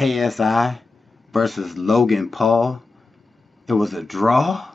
KSI versus Logan Paul. It was a draw.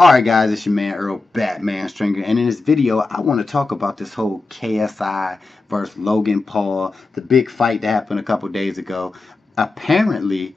Alright guys, it's your man Earl Batman Stringer and in this video I want to talk about this whole KSI versus Logan Paul, the big fight that happened a couple days ago. Apparently,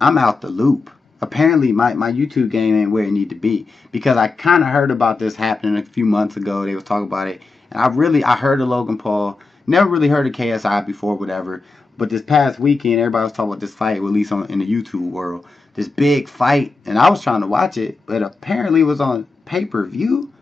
I'm out the loop. Apparently my, my YouTube game ain't where it need to be because I kind of heard about this happening a few months ago. They was talking about it and I really, I heard of Logan Paul, never really heard of KSI before, whatever. But this past weekend, everybody was talking about this fight, at least on in the YouTube world this big fight, and I was trying to watch it, but apparently it was on pay per view.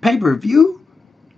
Pay per view?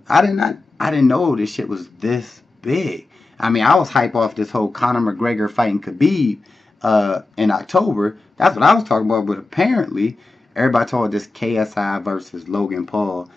I did not. I didn't know this shit was this big. I mean, I was hype off this whole Conor McGregor fighting Khabib uh, in October. That's what I was talking about. But apparently, everybody told this KSI versus Logan Paul,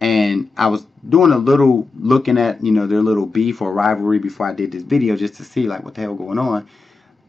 and I was doing a little looking at you know their little beef or rivalry before I did this video just to see like what the hell going on.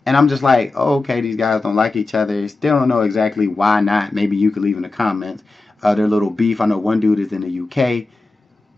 And I'm just like, oh, okay, these guys don't like each other. Still don't know exactly why not. Maybe you could leave in the comments. Uh, their little beef. I know one dude is in the UK.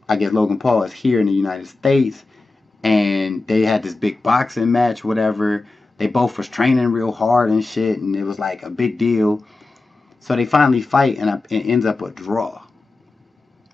I guess Logan Paul is here in the United States. And they had this big boxing match, whatever. They both was training real hard and shit. And it was like a big deal. So they finally fight and it ends up a draw.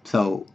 So,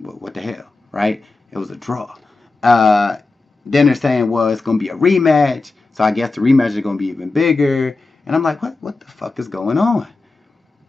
what the hell, right? It was a draw. Uh, then they're saying, well, it's to be a rematch. So I guess the rematch is to be even bigger. And I'm like, what? What the fuck is going on?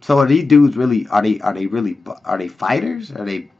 So are these dudes really? Are they? Are they really? Are they fighters? Are they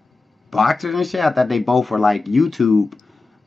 boxers and shit? I thought they both were like YouTube.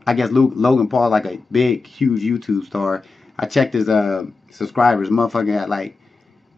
I guess Luke, Logan Paul like a big, huge YouTube star. I checked his uh subscribers. Motherfucker had like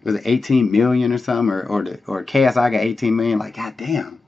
it was it 18 million or something, or or the, or KSI got 18 million. Like, goddamn.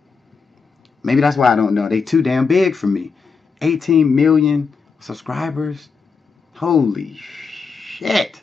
Maybe that's why I don't know. They too damn big for me. 18 million subscribers. Holy shit.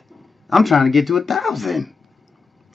I'm trying to get to a thousand.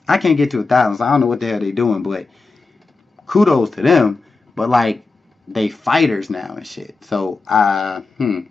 I can't get to a thousand, so I don't know what the hell they doing, but kudos to them. But like they fighters now and shit. So uh hmm.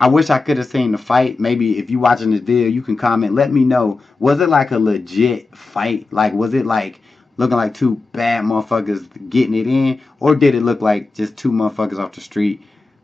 I wish I could have seen the fight. Maybe if you watching this video, you can comment. Let me know. Was it like a legit fight? Like was it like looking like two bad motherfuckers getting it in? Or did it look like just two motherfuckers off the street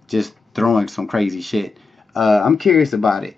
just throwing some crazy shit. Uh, I'm curious about it.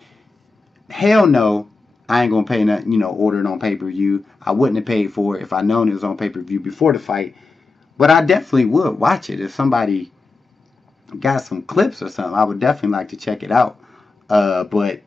Hell no, I ain't gonna pay nothing, you know, ordering on pay per view. I wouldn't have paid for it if I known it was on pay per view before the fight. But I definitely would watch it if somebody got some clips or something. I would definitely like to check it out. Uh, but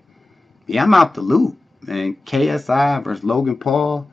yeah, I'm out the loop, man. KSI versus Logan Paul,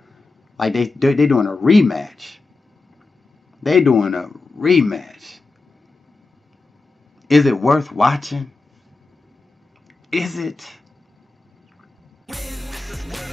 like they they they doing a rematch. They doing a rematch. Is it worth watching? Is it?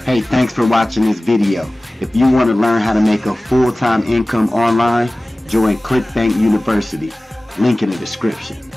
Hey, thanks for watching this video. If you want to learn how to make a full-time income online, join ClickBank University. Link in the description.